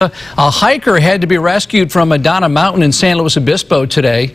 A hiker had to be rescued from Madonna Mountain in San Luis Obispo today.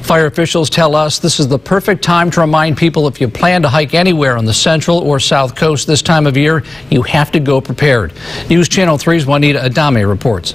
Fire officials tell us this is the perfect time to remind people if you plan to hike anywhere on the central or south coast this time of year, you have to go prepared. News Channel 3's Juanita Adame reports.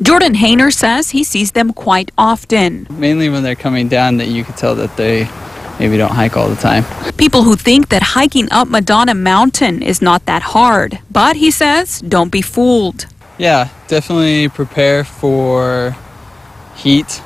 Jordan Hayner says he sees them quite often. Mainly when they're coming down that you can tell that they maybe don't hike all the time. People who think that hiking up Madonna Mountain is not that hard. But he says, don't be fooled. Yeah, definitely prepare for heat.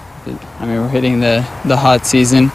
I mean, we're hitting the, the hot season.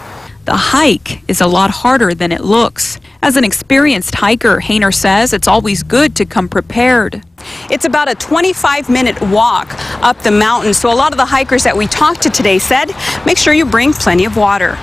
The hike is a lot harder than it looks. As an experienced hiker, Hayner says it's always good to come prepared. It's about a 25 minute walk up the mountain, so a lot of the hikers that we talked to today said make sure you bring plenty of water.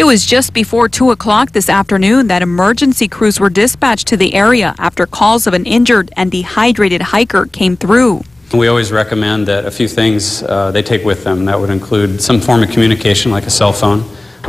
It was just before 2 o'clock this afternoon that emergency crews were dispatched to the area after calls of an injured and dehydrated hiker came through. We always recommend that a few things uh, they take with them. That would include some form of communication like a cell phone.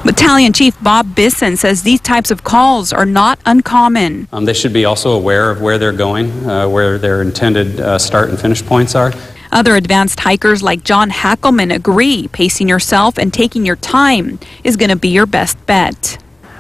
Battalion Chief Bob Bisson says these types of calls are not uncommon. Um, they should be also aware of where they're going, uh, where their intended uh, start and finish points are. Other advanced hikers like John Hackelman agree pacing yourself and taking your time is going to be your best bet.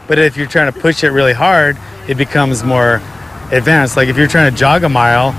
But if you're trying to push it really hard, it becomes more advanced. Like if you're trying to jog a mile,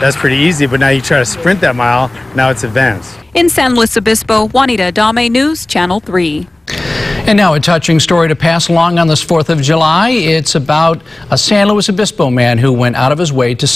that's pretty easy, but now you try to sprint that mile, now it's advanced. In San Luis Obispo, Juanita Adame News, Channel 3. And now a touching story to pass along on this 4th of July. It's about a San Luis Obispo man who went out of his way to